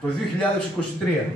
Το 2023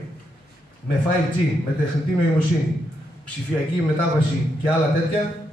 με 5G, με τεχνητή νοημοσύνη, ψηφιακή μετάβαση και άλλα τέτοια,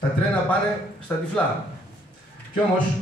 τα τρένα πάνε στα τυφλά. Κι όμως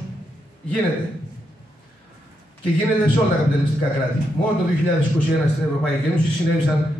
γίνεται. Και γίνεται σε όλα τα καπιταλιστικά κράτη. Μόνο το 2021 στην Ευρωπαϊκή Ένωση συνέβησαν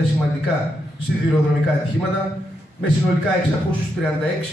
1.389 σημαντικά σιδηροδρομικά ατυχήματα με συνολικά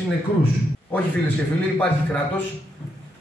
636 νεκρούς. Όχι φίλες και φίλοι, υπάρχει κράτος,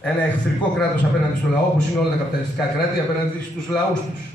ένα εχθρικό κράτος απέναντι στο λαό, όπως είναι όλα τα καπιταλιστικά κράτη, απέναντι στους λαούς τους.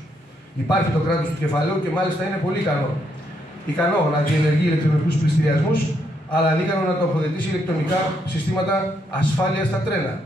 Υπάρχει το κράτος του κεφαλαίου και μάλιστα είναι πολύ ικανό. Ικανό να διενεργεί ηλεκτρονικούς πληστηριασμούς, αλλά ανίκανο να τοποθετήσει ηλεκτρονικά συστήματα ασφάλειας στα τρένα.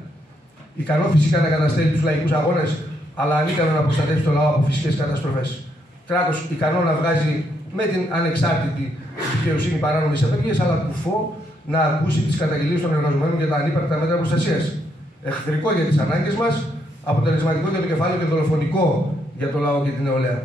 Ικανό φυσικά να καταστέλει τους λαϊκούς αγώνες, αλλά ανίκανο να προστατεύσει το λαό από φυσικές καταστροφές. Κράτος ικανό να βγάζει με την ανεξάρτητη δικαιοσύνη παράνομε απεργίε, αλλά κουφό να ακούσει τις καταγγελίες των εργαζομένων για τα ανύπαρκτα μέτρα προστασίας. Εχθρικό για τις ανάγκες μας, αποτελεσματικό για το κεφάλαιο και δολοφονικό για το λαό και την νεολαία.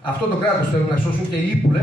Αυτό το κράτος θέλουν να σώσουν και οι ύπουλε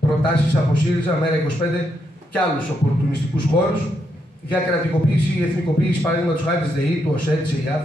προτάσεις από ΣΥΡΙΖΑ, ΜΕΡΑ 25 και άλλους οπορτουνιστικούς χώρους για κρατικοποίηση ή εθνικοποίηση, παραδείγματος χάρη της ΔΕΗ, του ΟΣΕ, της ΕΙΑΔ.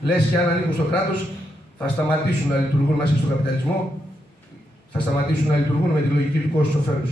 Λες και αν ανήκουν στο κράτος, θα σταματήσουν να λειτουργούν μέσα στον καπιταλισμό, θα σταματήσουν να λειτουργούν με τη λογική του κόστους ωφέλου.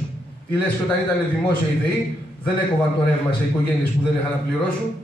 Τι λες και όταν ήταν δημόσια η ΔΕΗ, δεν έκοβαν το ρεύμα σε οικογένειες που δεν είχαν να πληρώσουν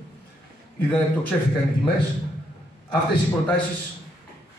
ή δεν εκτοξεύτηκαν οι τιμές. Αυτές οι προτάσεις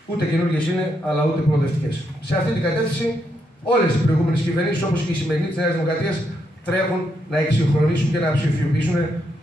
ούτε καινούργιες είναι, αλλά ούτε προοδευτικές. Σε αυτή την κατεύθυνση, όλες οι προηγούμενες κυβερνήσεις, όπως και η σημερινή της Νέας Δημοκρατίας, τρέχουν να εξυγχρονίσουν και να ψηφιοποιήσουν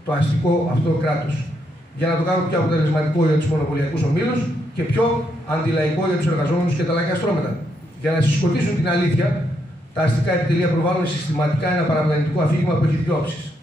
το αστικό αυτό κράτος. Για να το κάνουν πιο αποτελεσματικό για τους μονοπωλιακούς ομίλους και πιο αντιλαϊκό για τους εργαζόμενους και τα λαϊκά στρώματα. Για να συσκοτήσουν την αλήθεια, τα αστικά επιτελεία προβάλλουν συστηματικά ένα παραπλανητικό αφήγημα που έχει δύο όψεις.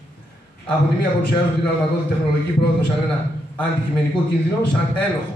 Από τη μία παρουσιάζουν την αλματώδη τεχνολογική πρόοδος σαν ένα αντικειμενικό κίνδυνο, σαν ένοχο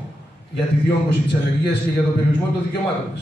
για τη διόγκωση της ανεργίας και για τον περιορισμό των δικαιωμάτων μα.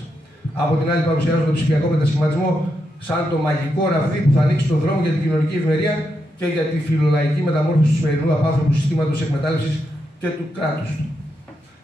Από την άλλη, παρουσιάζουν τον ψηφιακό μετασχηματισμό σαν το μαγικό ραβδί που θα ανοίξει τον δρόμο για την κοινωνική ευημερία και για τη φιλολαϊκή μεταμόρφωση του σημερινού απάνθρωπου συστήματος εκμετάλλευσης και του κράτους του.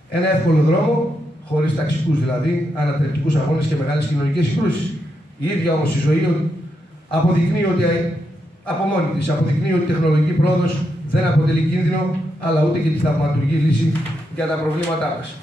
Ένα εύκολο δρόμο, χωρίς ταξικούς δηλαδή, ανατρεπτικούς αγώνες και μεγάλες κοινωνικές συγκρούσεις. Η ίδια όμως η ζωή αποδεικνύει ότι από μόνη της αποδεικνύει ότι η τεχνολογική πρόοδος δεν αποτελεί κίνδυνο, αλλά ούτε και τη θαυματουργή λύση για τα προβλήματά μας.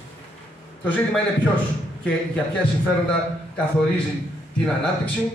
Το ζήτημα είναι ποιος και για ποια συμφέροντα καθορίζει την ανάπτυξη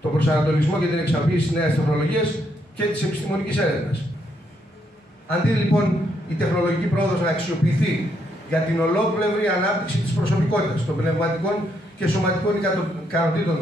τον προσανατολισμό και την εξαρτήση της νέας τεχνολογίας και της επιστημονικής έρευνας. Αντί λοιπόν η τεχνολογική πρόοδος να αξιοποιηθεί για την ολόκληρη ανάπτυξη της προσωπικότητας, των πνευματικών και σωματικών ικανοτήτων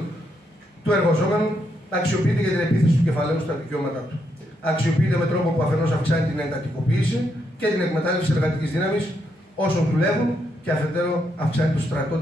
του εργαζόμενου, αξιοποιείται για την επίθεση του κεφαλαίου στα δικαιώματά του. Αξιοποιείται με τρόπο που αφενός αυξάνει την εντατικοποίηση και την εκμετάλλευση εργατικής δύναμης όσων δουλεύουν και αφετέρου αυξάνει το στρατό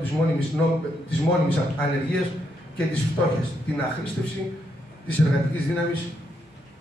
της μόνιμης ανεργίας και της φτώχειας, την αχρήστευση της εργατικής δύναμης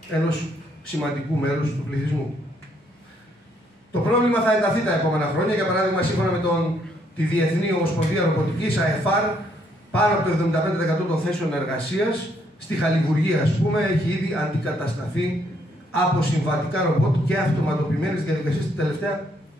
ενός σημαντικού μέρους του πληθυσμού. Το πρόβλημα θα ενταθεί τα επόμενα χρόνια. Για παράδειγμα, σύμφωνα με τον, τη Διεθνή Ομοσπονδία Ρομποτικής, ΑΕΦΑΡ, πάνω από το 75% των θέσεων εργασίας στη Χαλιβουργία, ας πούμε, έχει ήδη αντικατασταθεί από συμβατικά ρομπότ και αυτοματοποιημένες διαδικασίες τα τελευταία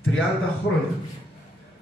30 χρόνια.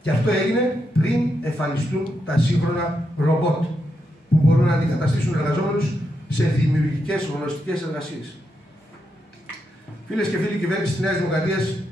Και αυτό έγινε πριν εμφανιστούν τα σύγχρονα ρομπότ που μπορούν να αντικαταστήσουν εργαζόμενους σε δημιουργικές γνωστικές εργασίες. Φίλες και φίλοι, η κυβέρνηση της Νέας Δημοκρατίας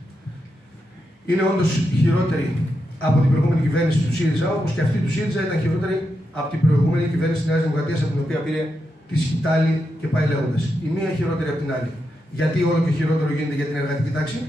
είναι όντως χειρότερη από την προηγούμενη κυβέρνηση του ΣΥΡΙΖΑ, όπως και αυτή του ΣΥΡΙΖΑ ήταν χειρότερη από την προηγούμενη κυβέρνηση της Νέας Δημοκρατίας, από την οποία πήρε τη σκητάλη και πάει λέγοντας. Η μία χειρότερη από την άλλη. Γιατί όλο και χειρότερο γίνεται για την εργατική τάξη,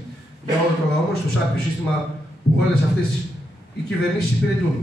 για όλο το λαό στο σάπιο σύστημα που όλες αυτές οι κυβερνήσεις υπηρετούν.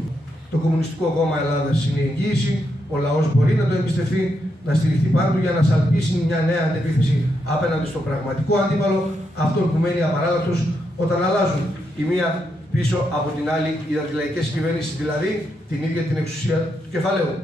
Το Κομμουνιστικό Κόμμα Ελλάδας είναι η εγγύηση, ο λαός μπορεί να το εμπιστευτεί, να στηριχθεί πάνω του για να σαλπίσει μια νέα αντεπίθεση απέναντι στο πραγματικό αντίπαλο, αυτόν που μένει απαράλλακτο όταν αλλάζουν η μία πίσω από την άλλη οι αντιλαϊκές κυβέρνηση, δηλαδή την ίδια την εξουσία του κεφαλαίου.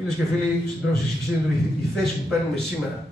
Φίλες και φίλοι, συντρόφοι, η θέση που παίρνουμε σήμερα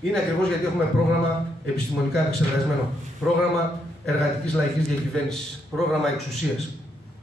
είναι ακριβώς γιατί έχουμε πρόγραμμα επιστημονικά επεξεργασμένο. Πρόγραμμα εργατικής λαϊκής διακυβέρνησης. Πρόγραμμα εξουσίας.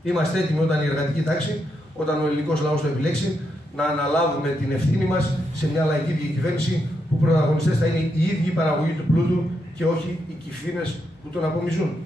Είμαστε έτοιμοι όταν η εργατική τάξη όταν ο ελληνικός λαός το επιλέξει, να αναλάβουμε την ευθύνη μας σε μια λαϊκή διακυβέρνηση που πρωταγωνιστές θα είναι η ίδια παραγωγή του πλούτου και όχι οι κυφίνες που τον απομιζούν.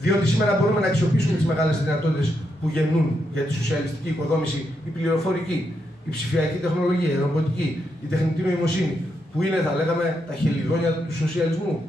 Διότι σήμερα μπορούμε να αξιοποιήσουμε τις μεγάλες δυνατότητες που γεννούν για τη σοσιαλιστική οικοδόμηση η πληροφορική, η ψηφιακή τεχνολογία, η ρομποτική, η τεχνητή νοημοσύνη, που είναι, θα λέγαμε, τα χελιδόνια του σοσιαλισμού.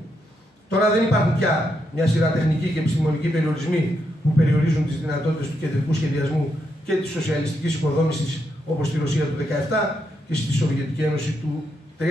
Τώρα δεν υπάρχουν πια μια σειρά τεχνικοί και επιστημονικοί περιορισμοί που περιορίζουν τις δυνατότητες του κεντρικού σχεδιασμού και της σοσιαλιστικής οικοδόμησης όπως στη Ρωσία του 17 και στη Σοβιετική Ένωση του 30.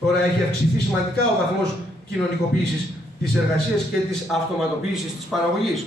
Τώρα έχει αυξηθεί σημαντικά ο βαθμός κοινωνικοποίησης τη εργασία και της αυτοματοποίησης της παραγωγής.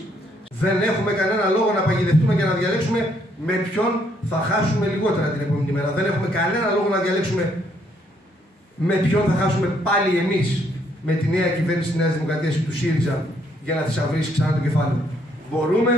Δεν έχουμε κανένα λόγο να παγιδευτούμε και να διαλέξουμε με ποιον θα χάσουμε λιγότερα την επόμενη μέρα. Δεν έχουμε κανένα λόγο να διαλέξουμε με ποιον θα χάσουμε πάλι εμείς με τη νέα κυβέρνηση της Νέας Δημοκρατίας ή του ΣΥΡΙΖΑ για να θησαυρίσει ξανά το κεφάλι. Μπορούμε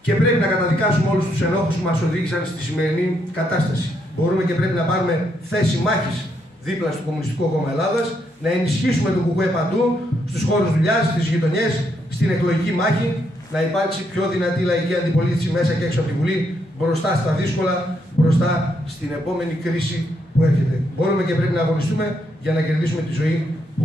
και πρέπει να καταδικάσουμε όλους τους ενόχους που μας οδήγησαν στη σημερινή κατάσταση. Μπορούμε και πρέπει να πάρουμε θέση μάχης δίπλα στο Κομμουνιστικό Κόμμα Ελλάδας, να ενισχύσουμε τον κουκουέ παντού, στους χώρους δουλειάς, στις γειτονιές, στην εκλογική μάχη, να υπάρξει πιο δυνατή λαϊκή αντιπολίτευση μέσα και έξω από τη Βουλή, μπροστά στα δύσκολα, μπροστά στην επόμενη κρίση που έρχεται. Μπορούμε και πρέπει να αγωνιστούμε για να κερδίσουμε τη ζωή που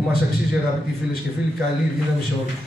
μας αξίζει, αγαπητοί φίλες και φίλοι. Καλή δύναμη σε όλους.